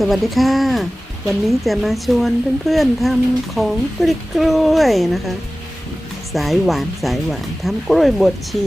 สวัสดีค่ะ วันนี้จะมาชวนเพื่อนๆทำของกล้วยกล้วยนะคะ สายหวานสายหวานทำกล้วยบดชี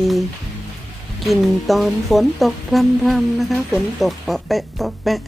กินตอนฝนตกพรำๆนะคะ ฝนตกปะแปะปะแปะ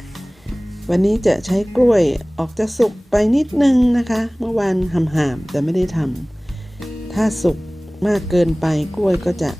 วันนี้จะใช้กล้วยออกจะสุกไปนิดนึงนะคะ เมื่อวานห่ามๆแต่ไม่ได้ทำถ้าสุกมากเกินไปกล้วยก็จะ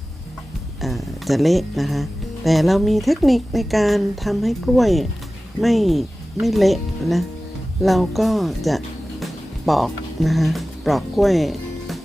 จะเละนะคะ แต่เรามีเทคนิคในการทำให้กล้วยไม่ ไม่เละนะ เราก็จะปอกนะคะปลอกกล้วย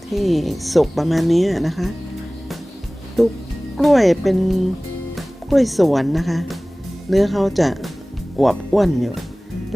ที่สุกประมาณนี้นะคะลูกกล้วยเป็นกล้วยสวนนะคะ เนื้อเขาจะอวบอ้วนอยู่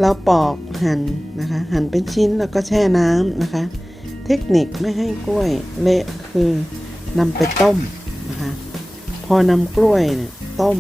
เราปอกหั่นนะคะ หั่นเป็นชิ้นแล้วก็แช่น้ำนะคะ เทคนิคไม่ให้กล้วยเละคือนำไปต้มนะคะ พอนำกล้วยเนี่ยต้ม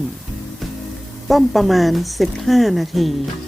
ต้มประมาณ 15 นาทีนะคะต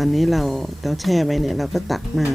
อนนี้เราเราแช่ไว้เนี่ยเราก็ตักมา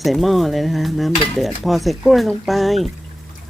ใส่หม้อเลยนะคะ น้ำเดือดๆพอใส่กล้วยลงไป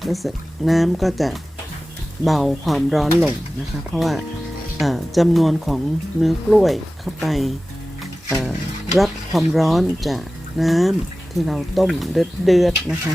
รู้สึกน้ำก็จะเบาความร้อนลงนะคะ เพราะว่าจำนวนของเนื้อกล้วยเข้าไปรับความร้อนจากน้ำที่เราต้มเดือดๆนะคะ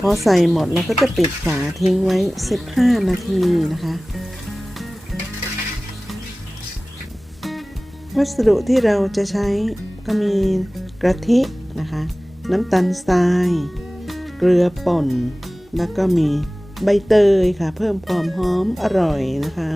พอใส่หมดเราก็จะปิดฝาทิ้งไว้ 15 นาทีนะคะ วัสดุที่เราจะใช้ก็มีกะทินะคะ น้ำตาลทราย เกลือป่น แล้วก็มีใบเตยค่ะ เพิ่มความหอมอร่อยนะคะ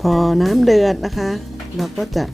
พอน้ำเดือดนะคะ เราก็จะ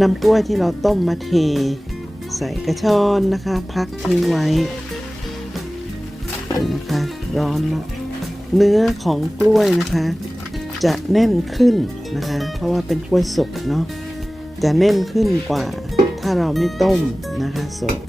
นำกล้วยที่เราต้มมาเท ใส่กระชอนนะคะ พักทิ้งไว้นะคะ ร้อนล้วเนื้อของกล้วยนะคะ จะแน่นขึ้นนะคะ เพราะว่าเป็นกล้วยสุกเนาะจะแน่นขึ้นกว่าถ้าเราไม่ต้มนะคะสูตร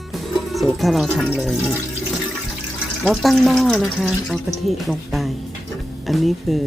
สูตรถ้าเราทำเลยเนี่ยเราตั้งหม้อนะคะเอากะทิลงไป อันนี้คือ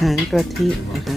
หางกะทินะคะ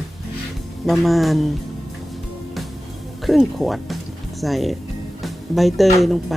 ประมาณครึ่งขวดใส่ใบเตยลงไป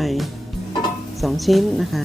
2 ชิ้นนะคะ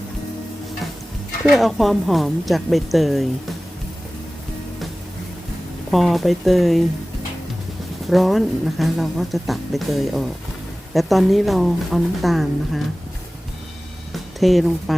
เพื่อเอาความหอมจากใบเตย พอใบเตยร้อนนะคะ เราก็จะตักใบเตยออก แต่ตอนนี้เราเอาน้ำตาลนะคะ เทลงไป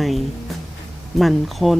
หมั่นคน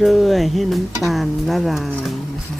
เรื่อยๆ ให้น้ำตาลละลายนะคะ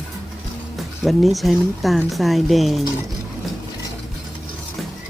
วันนี้ใช้น้ำตาลทรายแดง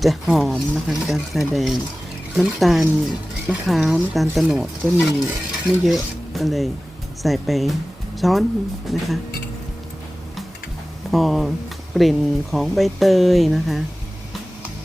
จะหอมนะคะน้ำตาลทรายแดง น้ำตาลมะพร้าวน้ำตาลโตโนดก็มีไม่เยอะก็เลย ใส่ไปช้อนนะคะ พอกลิ่นของใบเตยนะคะ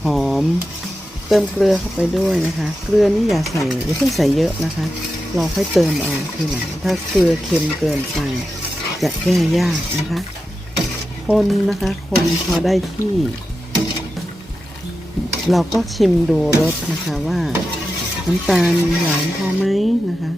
หอมเติมเกลือเข้าไปด้วยนะคะ เกลือนี่อย่าใส่อย่าเพิ่งใส่เยอะนะคะ เราค่อยเติมเอาทีหลังถ้าเกลือเค็มเกินไป จะแก้ยากนะคะ คนนะคะ คนพอได้ที่ เราก็ชิมดูรสนะคะว่าน้ำตาลหวานพอไหมนะคะ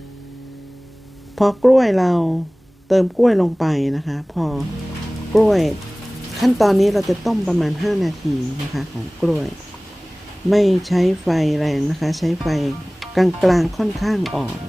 พอกล้วยเราเติมกล้วยลงไปนะคะ พอ กล้วย ขั้นตอนนี้เราจะต้มประมาณ 5 นาทีนะคะของกล้วย ไม่ใช้ไฟแรงนะคะ ใช้ไฟกลางๆค่อนข้างอ่อน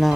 เรา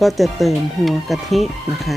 ก็จะเติมหัวกะทินะคะ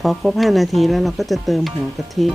พอครบ 5 นาทีแล้วเราก็จะเติมหัวกะทิ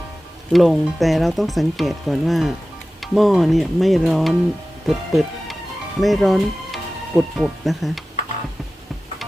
ลงแต่เราต้องสังเกตก่อนว่า หม้อเนี่ยไม่ร้อนปุดๆไม่ร้อนปุดๆนะคะ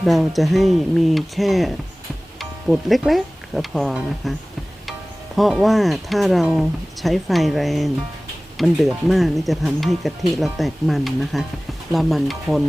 เราจะให้มีแค่ปุดเล็กๆก็พอนะคะ เพราะว่าถ้าเราใช้ไฟแรงมันเดือดมากนี่จะทำให้กะทิเราแตกมันนะคะ เรามันคน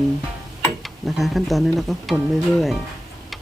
นะคะ ขั้นตอนนี้เราก็คนเรื่อย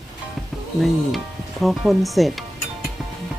ๆนี่พอคนเสร็จ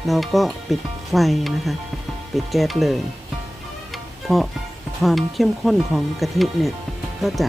เราก็ปิดไฟนะคะ ปิดแก๊สเลย เพราะความเข้มข้นของกะทิเนี่ยก็จะ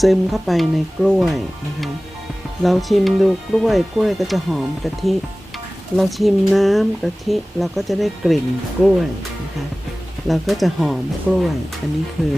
ซึมเข้าไปในกล้วยนะคะ เราชิมดูกล้วยกล้วยก็จะหอมกะทิ เราชิมน้ำกะทิเราก็จะได้กลิ่นกล้วยนะคะ เราก็จะหอมกล้วย อันนี้คือ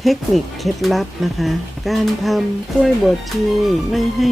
เทคนิคเคล็ดลับนะคะ การทำกล้วยบดชีไม่ให้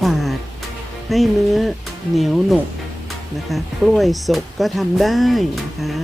ฝาด ให้เนื้อเหนียวหนกนะคะ กล้วยสุกก็ทำได้นะคะ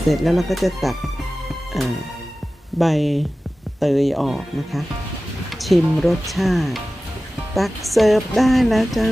เสร็จแล้วเราก็จะตัดใบ เตยออกนะคะ ชิมรสชาติ ตักเสิร์ฟได้แล้วจ้า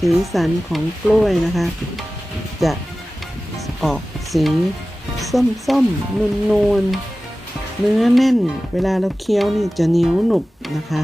สีสันของกล้วยนะคะ จะออกสีส้มส้มนวลนวลๆเนื้อแน่น เวลาเราเคี้ยวนี่จะเหนียวหนุบนะคะ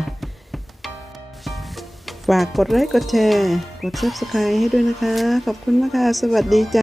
ฝากกดไลค์กดแชร์ กด subscribe ให้ด้วยนะคะ ขอบคุณมากค่ะ สวัสดีจ้า